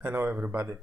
Hello everybody.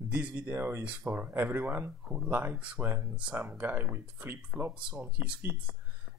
This video is for everyone who likes when some guy with flip-flops on his feet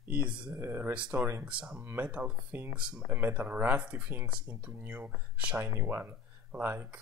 is uh, restoring some metal things, metal rusty things into new shiny one, like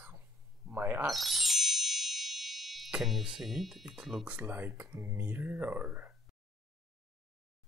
my axe. Can you see it? It looks like mirror.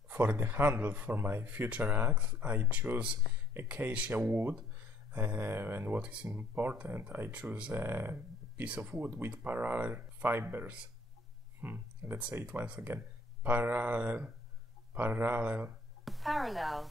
For the handle for my future axe, I choose acacia wood and what is important, I choose a piece of wood with parallel fibers. Hmm. Let's say it once again. Parallel, parallel, Parallel.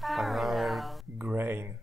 parallel grain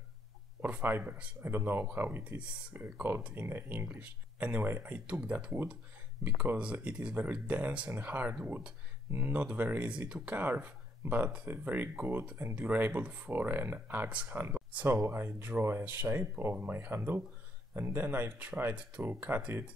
or fibers. I don't know how it is uh, called in uh, English. Anyway, I took that wood because it is very dense and hard wood, not very easy to carve, but very good and durable for an axe handle. So I draw a shape of my handle and then I tried to cut it,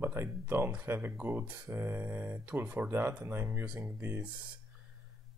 but I don't have a good uh, tool for that and I'm using this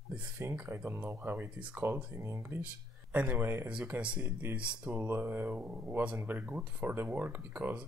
this thing, I don't know how it is called in English. Anyway, as you can see, this tool uh, wasn't very good for the work because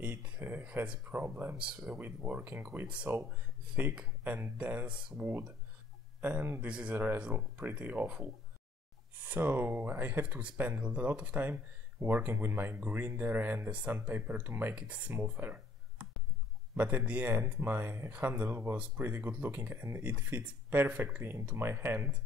it uh, has problems with working with so thick and dense wood and this is a result pretty awful. So I have to spend a lot of time working with my grinder and the sandpaper to make it smoother. But at the end, my handle was pretty good looking and it fits perfectly into my hand,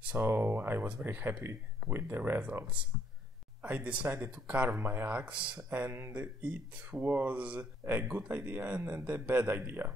so I was very happy with the results. I decided to carve my axe, and it was a good idea and a bad idea.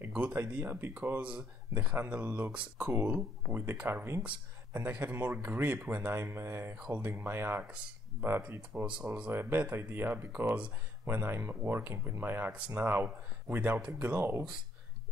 A good idea because the handle looks cool with the carvings, and I have more grip when I'm uh, holding my axe. But it was also a bad idea because when I'm working with my axe now without gloves,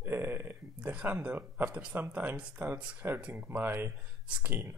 uh, the handle after some time starts hurting my skin.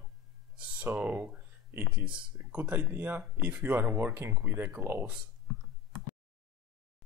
So it is a good idea if you are working with a gloves.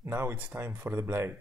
Now it's time for the blade.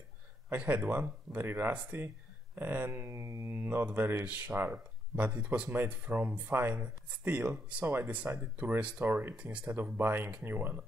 I had one, very rusty and not very sharp but it was made from fine steel, so I decided to restore it instead of buying new one.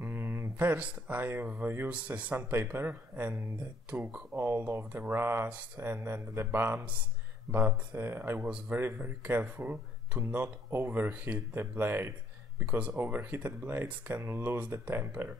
Mm, first, I've used sandpaper and took all of the rust and, and the bumps, but uh, I was very very careful to not overheat the blade because overheated blades can lose the temper.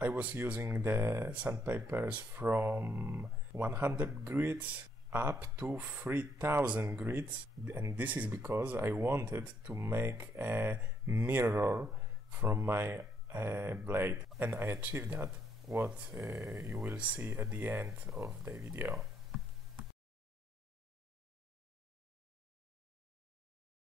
I was using the sandpapers from 100 grits up to 3000 grits and this is because I wanted to make a mirror from my uh, blade and I achieved that what uh, you will see at the end of the video.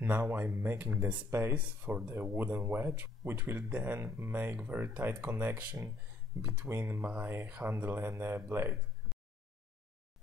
Now I'm making the space for the wooden wedge which will then make very tight connection between my handle and the blade.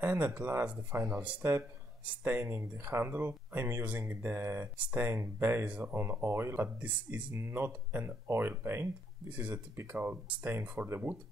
And at last the final step, staining the handle. I'm using the stain based on oil, but this is not an oil paint. This is a typical stain for the wood.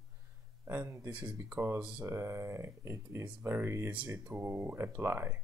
And this is because uh, it is very easy to apply.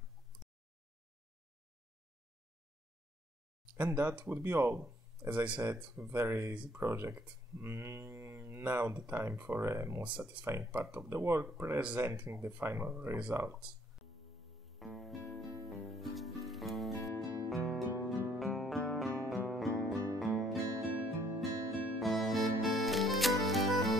And that would be all. As I said, very easy project. Mm, now the time for a most satisfying part of the work, presenting the final results.